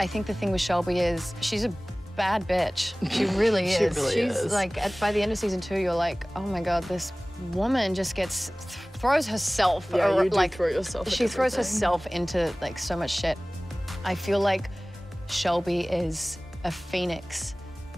I think the thing with Shelby is she's a bad bitch. She really She is. really she's is. like at, by the end of season two, you're like, oh my god, this woman just gets throws herself. Yeah, ar- you do like throw yourself She throws everything. herself into like so much shit. I feel like Shelby is a phoenix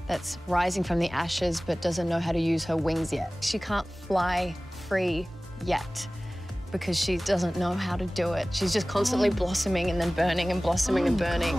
that's rising from the ashes but doesn't know how to use her wings yet. She can't fly free yet because she doesn't know how to do it. She's just constantly blossoming and then burning and blossoming and oh, burning.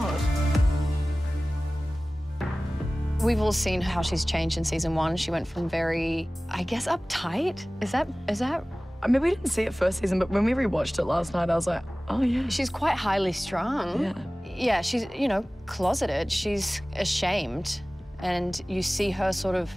We've all seen how she's changed in season one. She went from very, I guess, uptight. Is that is that? I mean, we didn't see it first season, but when we rewatched it last night, I was like, oh yeah. She's quite highly strung. Yeah. Yeah, she's you know closeted. She's ashamed, and you see her sort of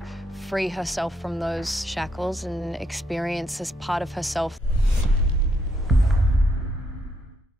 free herself from those shackles and experience as part of herself